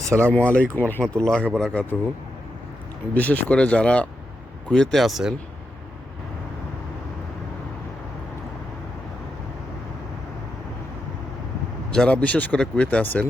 সালামু আলাইকুম রহমতুল্লাহ বারাকাত বিশেষ করে যারা কুয়েতে আছেন, যারা বিশেষ করে কুয়েতে আছেন,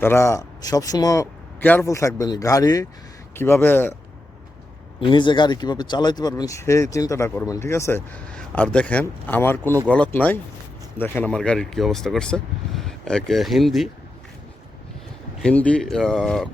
তারা সবসময় কেয়ারফুল থাকবেন গাড়ি কীভাবে, নিজে গাড়ি কীভাবে চালাইতে পারবেন সেই চিন্তাটা করবেন, ঠিক আছে? আর দেখেন, আমার কোনো গলত নাই। দেখেন আমার গাড়ির কি অবস্থা করছে। এক হিন্দি। হিন্দি আহ,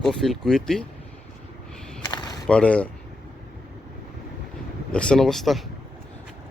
কফিল কুয়েতি পরে দেখছেন অবস্থা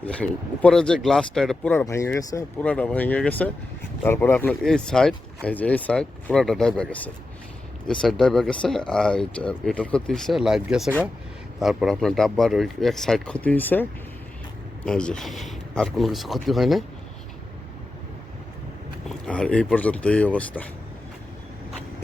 দেখেন উপরে যে গ্লাসটা এটা পুরাটা ভেঙে গেছে পুরাটা ভেঙে গেছে তারপরে আপনার এই সাইড এই যে এই সাইড পুরাটা ডাইবে গেছে এই সাইড ডাইবে গেছে আর এটা- এটার ক্ষতি হয়েছে লাইট গেছে গা তারপর আপনার ডাব্বার ওই এক সাইড ক্ষতি হয়েছে এই যে আর কোনো কিছু ক্ষতি হয় না আর এই পর্যন্ত এই অবস্থা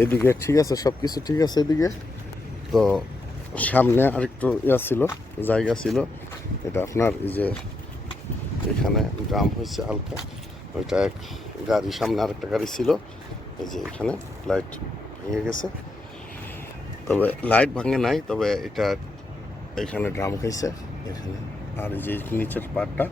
এদিকে ঠিক আছে সব কিছু ঠিক আছে এদিকে। তো সামনে আরেকটু ইয়া ছিল, জায়গা ছিল। এটা আপনার এই যে এখানে ড্রাম হয়েছে হালকা ওইটা এক গাড়ি সামনে আরেকটা গাড়ি ছিল। এই যে এখানে লাইট ভেঙে গেছে। তবে লাইট ভাঙে নাই, তবে এটা এখানে ড্রাম খাইছে। এখানে আর এই যে নিচের পার্টটা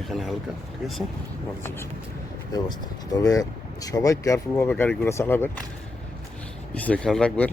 এখানে হালকা, ঠিক আছে? অবস্থা তবে সবাই কেয়ারফুলভাবে গাড়িগুলো চালাবেন। পিছিয়ে খেয়াল রাখবেন,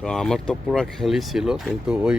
তো আমার তো পুরো খেয়ালই ছিল, কিন্তু ওই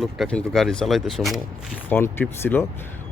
লোকটা কিন্তু গাড়ি চালাইতে সময় ফোন টিপ ছিল,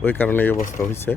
ওই কারণে এই অবস্থা হয়েছে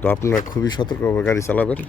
তো আপনারা খুবই সতর্কভাবে গাড়ি চালাবেন,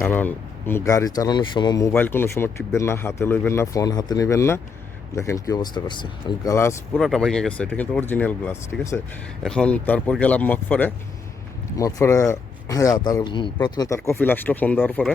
কারণ গাড়ি চালানোর সময় মোবাইল কোনো সময় টিপবেন না, হাতে লইবেন না, ফোন হাতে নেবেন না। দেখেন কি অবস্থা করছে। গ্লাস পুরোটা ভেঙে গেছে, এটা কিন্তু অরিজিনাল গ্লাস, ঠিক আছে? এখন তারপর গেলাম মকফরে মকফরে হ্যাঁ তার প্রথমে তার কফিল আসলো ফোন দেওয়ার পরে।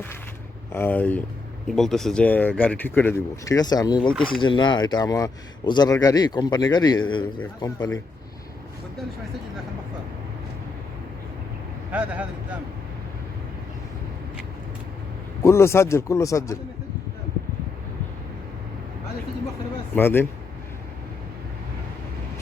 এই বলতেছে যে গাড়ি ঠিক করে দিব ঠিক আছে আমি বলতেছি যে না এটা আমার ওজারার গাড়ি কোম্পানি গাড়ি কোম্পানি قدام شوي سجل داخل المخفر هذا هذا قدام كله سجل كله سجل هذا سجل مخفر بس بعدين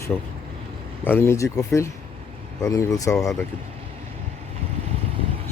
شوف بعدين يجي كفيل بعدين يقول سوا هذا كده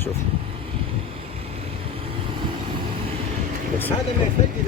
شوف هذا ما يسجل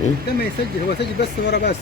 إيه؟ ده ما يسجل هو سجل بس ورا بس.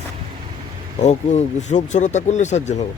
هو شوف شرطة كله سجل هو؟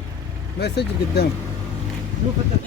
ما يسجل قدام.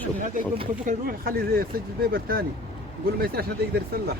شوف. هذا يقول. بكره يروح يخلي يسجل بيبر ثاني يقول له ما يصير عشان هذا يقدر يصلح.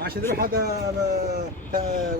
عشان يروح هذا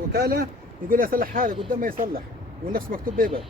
وكالة يقول له صلح هذا قدام ما يصلح. ونفس مكتوب بيبر.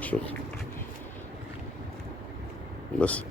شوف. بس.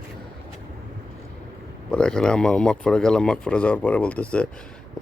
পরে এখানে আমার মকফরে গেলাম মকফরে যাওয়ার পরে বলতেছে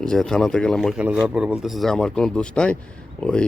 যে থানাতে গেলাম ওইখানে যাওয়ার পরে বলতেছে যে আমার কোনো দোষ নাই ওই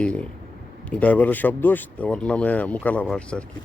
ড্রাইভারের সব দোষ তো ওর নামে মোকালাভা আসছে আর কি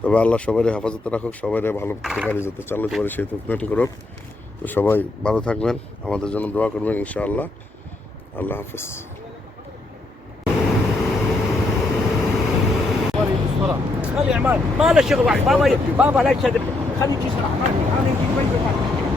তবে আল্লাহ সবাই হেফাজতে রাখুক সবাই ভালো গাড়ি যাতে চালাতে পারে সেই তুকমেন করুক তো সবাই ভালো থাকবেন আমাদের জন্য দোয়া করবেন ইনশাআল্লাহ আল্লাহ হাফিজ خلي عمال ما له شغل واحد بابا بابا لا خليك يشرح معي انا نجي بيا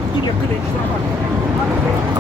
الدنيا كلها يشرح معي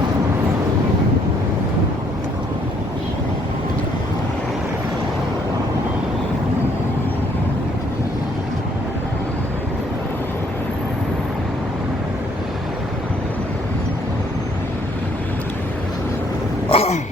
Oh.